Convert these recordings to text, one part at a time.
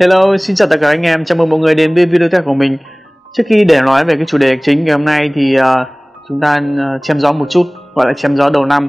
Hello, xin chào tất cả anh em, chào mừng mọi người đến với video tiếp của mình. Trước khi để nói về cái chủ đề chính ngày hôm nay thì uh, chúng ta uh, chém gió một chút, gọi là chém gió đầu năm.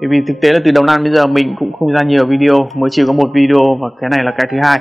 Bởi vì thực tế là từ đầu năm đến giờ mình cũng không ra nhiều video, mới chỉ có một video và cái này là cái thứ hai.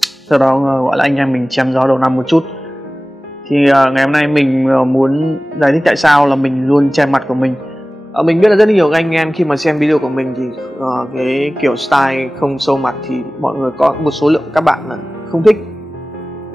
Sau đó uh, gọi là anh em mình chém gió đầu năm một chút. Thì uh, ngày hôm nay mình uh, muốn giải thích tại sao là mình luôn che mặt của mình. À, mình biết là rất nhiều anh em khi mà xem video của mình thì uh, cái kiểu style không sâu mặt thì mọi người có một số lượng các bạn là không thích.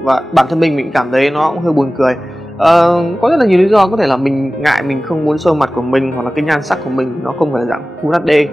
Và bản thân mình mình cảm thấy nó cũng hơi buồn cười. Uh, có rất là nhiều lý do. Có thể là mình ngại mình không muốn sâu mặt của mình hoặc là cái nhan sắc của mình nó không phải là dạng full HD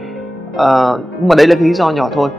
uh, nhưng mà đấy là cái lý do nhỏ thôi.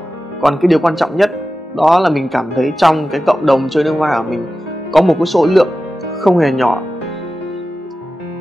Còn cái điều quan trọng nhất đó là mình cảm thấy trong cái cộng đồng chơi nước ngoài của mình có một cái số lượng không hề nhỏ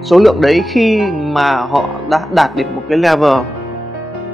số lượng đấy khi mà họ đã đạt được một cái level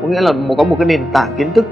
có nghĩa là một có một cái nền tảng kiến thức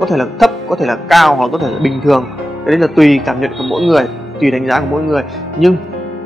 có thể là thấp có thể là cao hoặc có thể là bình thường. Cái đấy là tùy cảm nhận của mỗi người tùy đánh giá của mỗi người. Nhưng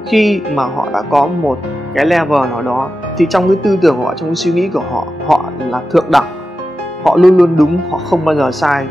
khi mà họ đã có một cái level nào đó thì trong cái tư tưởng của họ trong cái suy nghĩ của họ họ là thượng đẳng. Họ luôn luôn đúng họ không bao giờ sai.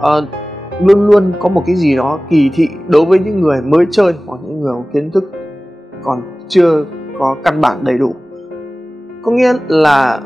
À, luôn luôn có một cái gì đó kỳ thị đối với những người mới chơi hoặc những người có kiến thức còn chưa có căn bản đầy đủ. Có nghĩa là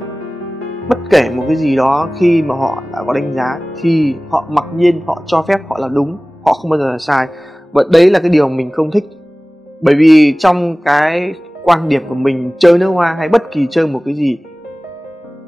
bất kể một cái gì đó khi mà họ đã có đánh giá thì họ mặc nhiên họ cho phép họ là đúng, họ không bao giờ là sai. Và đấy là cái điều mình không thích. Bởi vì trong cái quan điểm của mình chơi nước hoa hay bất kỳ chơi một cái gì,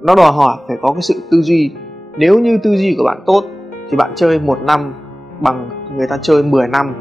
nó đòi hỏi phải có cái sự tư duy. Nếu như tư duy của bạn tốt thì bạn chơi một năm bằng người ta chơi 10 năm.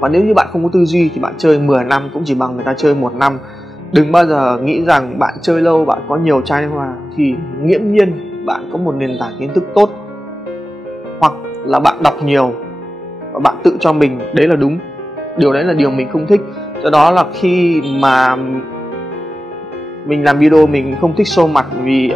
Và nếu như bạn không có tư duy thì bạn chơi 10 năm cũng chỉ bằng người ta chơi một năm đừng bao giờ nghĩ rằng bạn chơi lâu bạn có nhiều chai hoa thì nghiễm nhiên bạn có một nền tảng kiến thức tốt. Hoặc là bạn đọc nhiều và bạn tự cho mình đấy là đúng. Điều đấy là điều mình không thích. Do đó là khi mà mình làm video mình không thích show mặt vì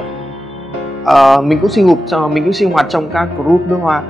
uh, mình cũng sinh hoạt mình cũng sinh hoạt trong các group nước hoa.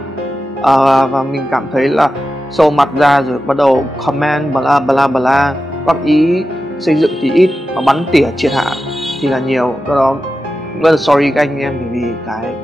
Uh, và mình cảm thấy là show mặt ra rồi bắt đầu comment bla bla bla. Góp ý xây dựng thì ít, mà bắn tỉa triệt hạ thì là nhiều. Do đó, rất là sorry các anh em vì cái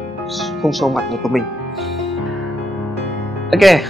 không sâu mặt này của mình. Ok,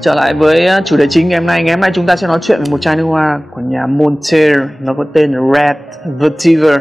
trở lại với ờ, chủ đề chính ngày hôm nay. Ngày hôm nay chúng ta sẽ nói chuyện về một chai nước hoa của nhà Monter nó có tên là Red Vetiver.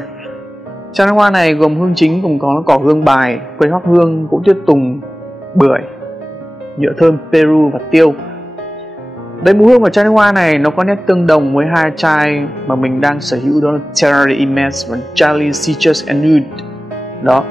Chai nước hoa này gồm hương chính, gồm có cỏ hương bài, quế hoắc hương gỗ tuyết tùng, bưởi, nhựa thơm, Peru và tiêu. Đấy mùi hương của chai nước hoa này nó có nét tương đồng với hai chai mà mình đang sở hữu đó là Terra de Immense và Charlie Citrus and Nude. Đó.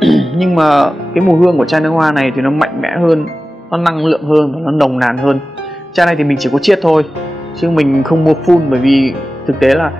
Nhưng mà cái mùi hương của chai nước hoa này thì nó mạnh mẽ hơn nó năng lượng hơn và nó nồng nàn hơn. Chai này thì mình chỉ có chiết thôi chứ mình không mua full bởi vì thực tế là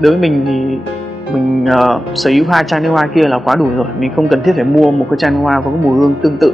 đối với mình thì mình uh, sở hữu hai chai nước hoa kia là quá đủ rồi. Mình không cần thiết phải mua một cái chai nước hoa có cái mùi hương tương tự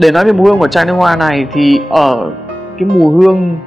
để nói về mùi hương của chai nước hoa này thì ở cái mùi hương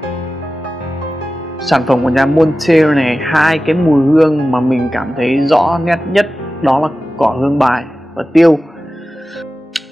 sản phẩm của nhà Monter này hai cái mùi hương mà mình cảm thấy rõ nét nhất đó là cỏ hương bài và tiêu.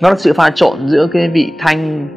Nó là sự pha trộn giữa cái vị thanh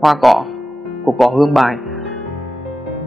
hoa cỏ của cỏ hương bài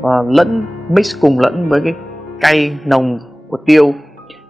và lẫn mix cùng lẫn với cái cay nồng của tiêu.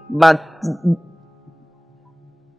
Và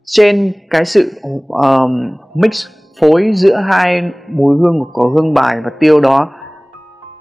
trên cái sự um, mix phối giữa hai mùi hương của hương bài và tiêu đó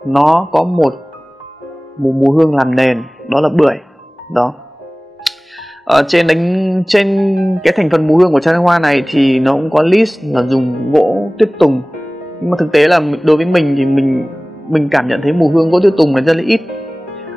nó có một mùi, mùi hương làm nền đó là bưởi đó. Ở trên đánh trên cái thành phần mùi hương của chai nước hoa này thì nó cũng có list là dùng gỗ tuyết tùng. Nhưng mà thực tế là đối với mình thì mình mình cảm nhận thấy mùi hương gỗ tuyết tùng là rất là ít.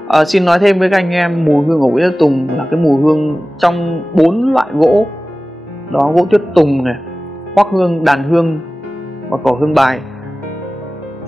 À, xin nói thêm với các anh em mùi hương của gỗ tuyết tùng là cái mùi hương trong bốn loại gỗ. Đó gỗ tuyết tùng này hoắc hương đàn hương và cỏ hương bài.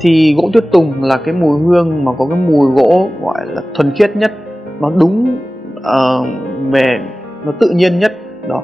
Thì gỗ tuyết tùng là cái mùi hương mà có cái mùi gỗ gọi là thuần khiết nhất. Nó đúng uh, về nó tự nhiên nhất đó.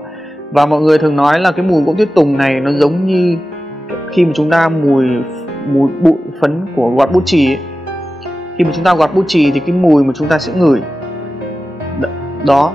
Và mọi người thường nói là cái mùi gỗ tuyết tùng này nó giống như khi mà chúng ta mùi mùi bụi phấn của quạt bút chì ấy. khi mà chúng ta quạt bút chì thì cái mùi mà chúng ta sẽ ngửi đó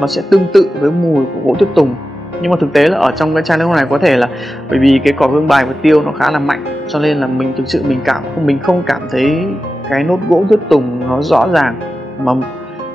nó sẽ tương tự với mùi của gỗ tuyết tùng nhưng mà thực tế là ở trong cái chai nước này có thể là bởi vì cái cỏ hương bài và tiêu nó khá là mạnh, cho nên là mình thực sự mình cảm, mình không cảm thấy cái nốt gỗ tuyết tùng nó rõ ràng, mà,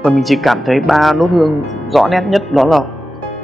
và mình chỉ cảm thấy ba nốt hương rõ nét nhất đó là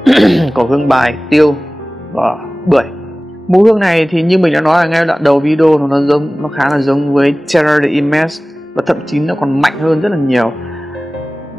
cỏ hương bài, tiêu và bưởi. Mùi hương này thì như mình đã nói là ngay đoạn đầu video nó giống, nó khá là giống với Terra de Imes và thậm chí nó còn mạnh hơn rất là nhiều.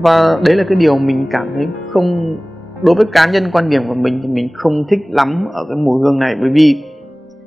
Và đấy là cái điều mình cảm thấy không đối với cá nhân quan điểm của mình thì mình không thích lắm ở cái mùi hương này. Bởi vì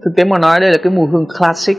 thực tế mà nói đây là cái mùi hương classic.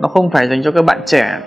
Nó không phải dành cho các bạn trẻ.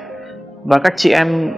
Và các chị em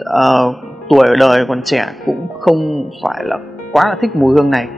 uh, tuổi ở đời còn trẻ cũng không phải là quá là thích mùi hương này.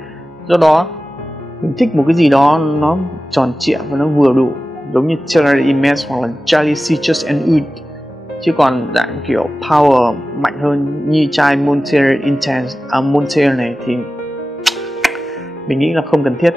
Do đó mình thích một cái gì đó nó tròn trịa và nó vừa đủ. Giống như Terra Immense hoặc là Charlie Citrus and Oud. Chứ còn dạng kiểu power mạnh hơn như chai Monterey Intense à, Monterey này thì mình nghĩ là không cần thiết.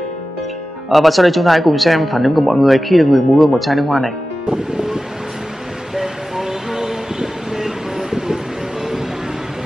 À, và sau đây chúng ta hãy cùng xem phản ứng của mọi người khi được người mùi hương của chai nước hoa này.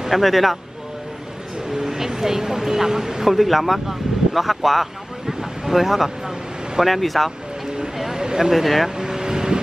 Em thấy thế nào? Em thấy không thích lắm không thích lắm á? Vâng. nó hắc quá à? nó hơi hắc ạ. À? Vâng. còn em thì sao? Em thấy thế em thấy thế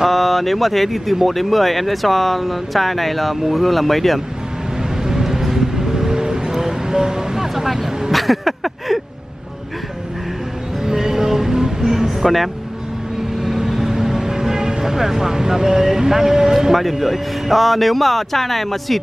à, nếu mà thế thì từ 1 đến 10 em sẽ cho chai này là mùi hương là mấy điểm? Nó cho ba điểm còn em chắc là khoảng tầm ba điểm rưỡi. ba điểm rưỡi à, nếu mà chai này mà xịt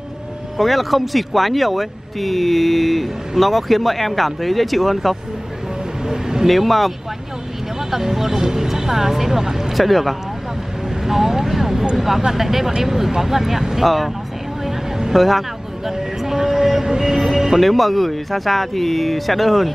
có nghĩa là không xịt quá nhiều ấy thì nó có khiến bọn em cảm thấy dễ chịu hơn không nếu mà Chỉ quá nhiều thì nếu mà tầm vừa đủ thì chắc là sẽ được ạ Sẽ được à? nó không quá gần tại đây bọn em gửi quá gần đấy ạ nên Ờ. nó sẽ hơi. Hơi hắc còn nếu mà gửi xa xa thì sẽ đỡ hơn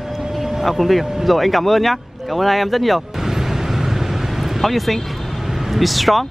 à không à? rồi anh cảm ơn nhá cảm ơn hai em rất nhiều how do you think it's strong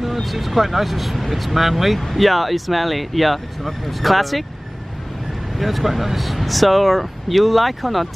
No, it's, it's quite nice. It's, it's manly. yeah it's manly yeah It's not. It's classic a- yeah, it's quite nice. so you like or not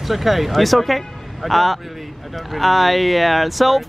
It's okay. I, it's okay I, I don't Uh, really. I don't really. I uh, so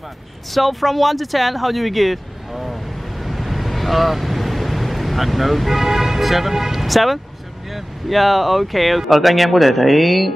so from one to ten how do you give Oh. Uh, I don't know. Seven. seven Seven. Yeah. yeah okay ở các anh em có thể thấy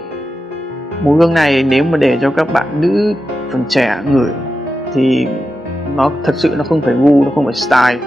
mùi hương này nếu mà để cho các bạn nữ phần trẻ ngửi thì nó thật sự nó không phải gu nó không phải style.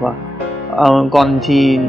Và uh, còn thì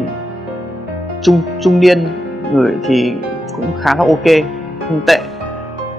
trung trung niên ngửi thì cũng khá là ok không tệ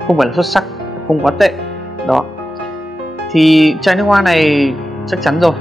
không phải là xuất sắc không quá tệ đó. Thì chai nước hoa này chắc chắn rồi.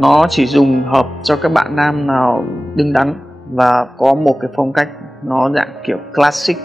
Nó chỉ dùng hợp cho các bạn nam nào đứng đắn và có một cái phong cách nó dạng kiểu classic.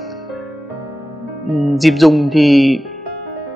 Dịp dùng thì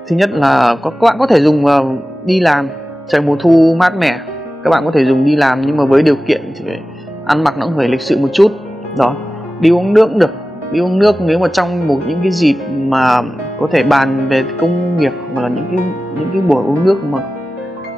thứ nhất là các bạn có thể dùng ờ, đi làm, trời mùa thu mát mẻ, các bạn có thể dùng đi làm nhưng mà với điều kiện thì phải ăn mặc nó cũng phải lịch sự một chút, đó. Đi uống nước cũng được, đi uống nước nếu mà trong một những cái dịp mà có thể bàn về công việc hoặc là những cái những cái buổi uống nước mà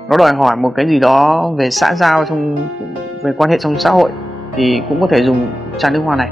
nó đòi hỏi một cái gì đó về xã giao trong, về quan hệ trong xã hội thì cũng có thể dùng chai nước hoa này.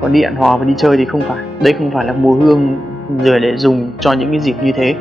Còn đi hẹn hò và đi chơi thì không phải, đây không phải là mùi hương rồi để dùng cho những cái dịp như thế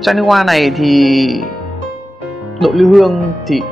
chai nước hoa này thì đội lưu hương thì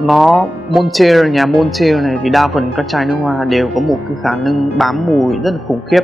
nó Monter nhà Monter này thì đa phần các chai nước hoa đều có một cái khả năng bám mùi rất là khủng khiếp.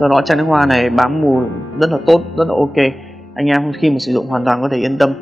Do đó chai nước hoa này bám mùi rất là tốt rất là ok. Anh em khi mà sử dụng hoàn toàn có thể yên tâm.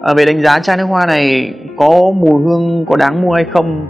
À, về đánh giá chai nước hoa này có mùi hương có đáng mua hay không?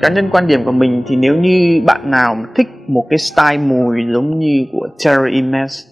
Cá nhân quan điểm của mình thì nếu như bạn nào thích một cái style mùi giống như của Terry Imes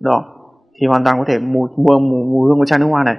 đó thì hoàn toàn có thể mua mua mùi, mùi hương của chai nước hoa này.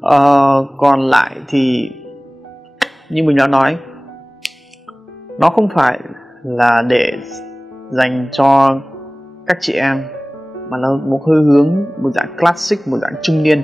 Ờ, còn lại thì như mình đã nói nó không phải là để dành cho các chị em mà nó một hơi hướng một dạng classic một dạng trung niên.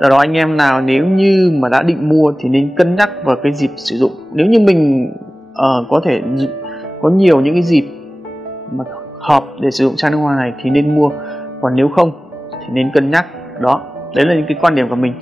Do đó anh em nào nếu như mà đã định mua thì nên cân nhắc vào cái dịp sử dụng. Nếu như mình uh, có thể có nhiều những cái dịp mà hợp để sử dụng chai nước hoa này thì nên mua còn nếu không thì nên cân nhắc. Đó, đấy là những cái quan điểm của mình.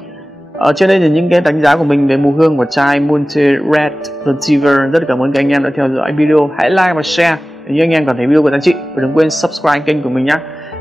Ở trên đây là những cái đánh giá của mình về mùi hương của chai Monte Red rất cảm ơn các anh em đã theo dõi video. Hãy like và share nếu anh em cảm thấy video của giá trị. Và đừng quên subscribe kênh của mình nhé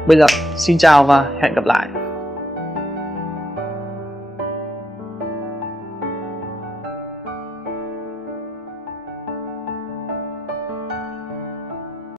bây giờ, xin chào và hẹn gặp lại.